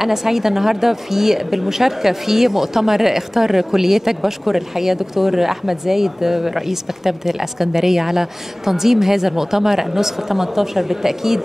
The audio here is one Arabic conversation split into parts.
أنا سعيدة النهاردة في بالمشاركة في مؤتمر اختار كليتك. بشكر الحقيقة دكتور أحمد زايد رئيس مكتبة الأسكندرية على تنظيم هذا المؤتمر. النسخة 18 بالتأكيد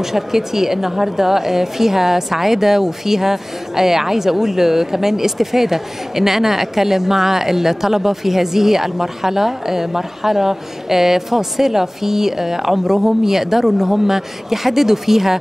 مشاركتي النهاردة فيها سعادة وفيها عايزة أقول كمان استفادة. إن أنا أتكلم مع الطلبة في هذه المرحلة مرحلة فاصلة في عمرهم يقدروا إن هم يحددوا فيها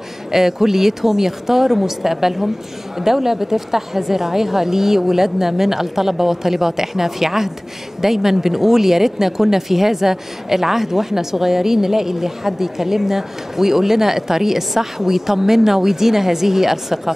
كليتهم يختاروا مستقبلهم. الدولة بتفتح ذراعيها لولادنا من الطلبة والطالبات. إحنا في عهد دايما بنقول يا ريتنا كنا في هذا العهد وإحنا صغيرين نلاقي اللي حد يكلمنا ويقول لنا الطريق الصح ويطمنا ويدينا هذه الثقة.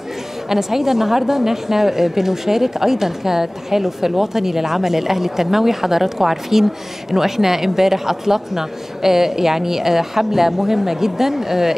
أنا سعيدة النهاردة إن إحنا بنشارك أيضا كتحالف الوطني للعمل الأهلي التنموي. حضراتكم عارفين إنه إحنا إمبارح أطلقنا يعني حملة مهمة جدا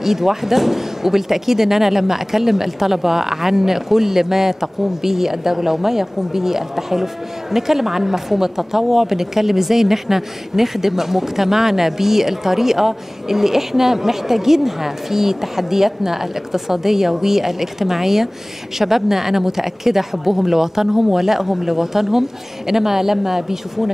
إيد واحدة. وبالتأكيد إن أنا لما أكلم الطلبة عن كل ما تقوم به الدولة وما يقوم به التحالف بنتكلم عن مفهوم التطوع بنتكلم إزاي إن إحنا نخدم مجتمعنا بالطريقة اللي إحنا محتاجينها في تحدياتنا الاقتصادية والاجتماعية. شبابنا أنا متأكدة حبهم لوطنهم ولائهم لوطنهم إنما لما بيشوفونا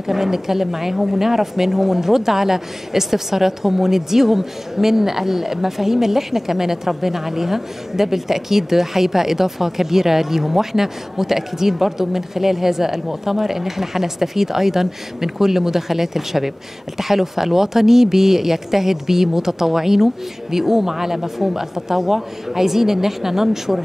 كمان نتكلم معاهم ونعرف منهم ونرد على استفساراتهم ونديهم من المفاهيم اللي إحنا كمان اتربينا عليها. ده بالتأكيد هيبقى إضافة كبيرة ليهم. وإحنا متأكدين برضو من خلال هذا المؤتمر إن إحنا هنستفيد أيضا من كل مداخلات الشباب. التحالف الوطني بيجتهد بمتطوعينه بيقوم على مفهوم التطوع. عايزين إن إحنا ننشر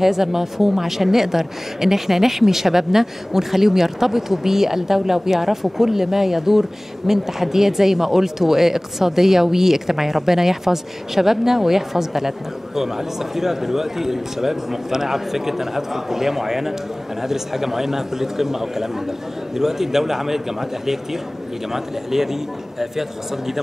هذا المفهوم عشان نقدر إن إحنا نحمي شبابنا ونخليهم يرتبطوا بالدولة ويعرفوا كل ما يدور من تحديات زي ما قلت اقتصادية واجتماعية. ربنا يحفظ شبابنا ويحفظ بلدنا. هو معالي السفيرة دلوقتي الشباب مقتنعة بفكرة أنا هدخل كلية معينة أنا هدرس حاجة معينة إنها كلية قمة أو كلام من ده. دلوقتي الدولة عملت جامعات أهلية كتير. الجامعات الأهلية دي فيها تخصصات جديدة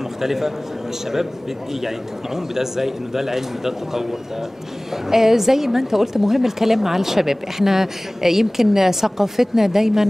مختلفة. الشباب يعني تقنعهم بده إزاي؟ إنه ده العلم ده التطور ده آه زي ما أنت قلت مهم الكلام مع الشباب. إحنا يمكن ثقافتنا دايما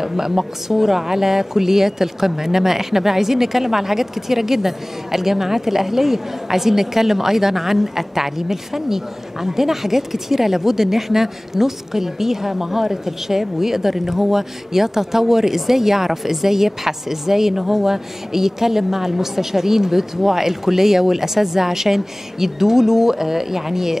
مقصورة على كليات القمة. إنما إحنا عايزين نتكلم على حاجات كتيرة جدا. الجامعات الأهلية عايزين نتكلم أيضا عن التعليم الفني. عندنا حاجات كتيرة لابد إن إحنا نثقل بيها مهارة الشاب ويقدر إن هو يتطور إزاي يعرف إزاي يبحث إزاي إن هو يتكلم مع المستشارين بتوع الكلية والأساتذة عشان يدوله يعني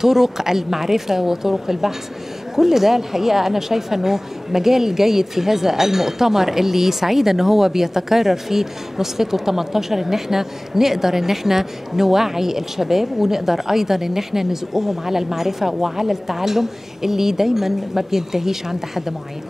طرق المعرفة وطرق البحث. كل ده الحقيقة أنا شايفة أنه مجال جيد في هذا المؤتمر اللي سعيدة أنه هو بيتكرر في نسخته 18 أن إحنا نقدر أن إحنا نوعي الشباب ونقدر أيضا أن إحنا نزقهم على المعرفة وعلى التعلم اللي دايما ما بينتهيش عند حد معين.